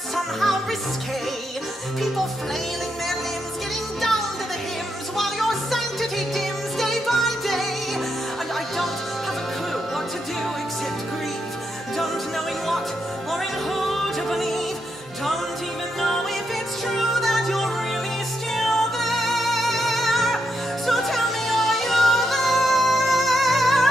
somehow risque. People flailing their limbs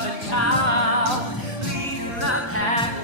of town.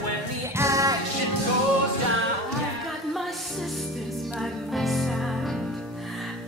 When the action goes down. I've got my sisters by my side.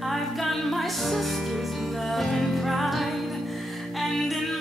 I've got my sisters' love and pride. And in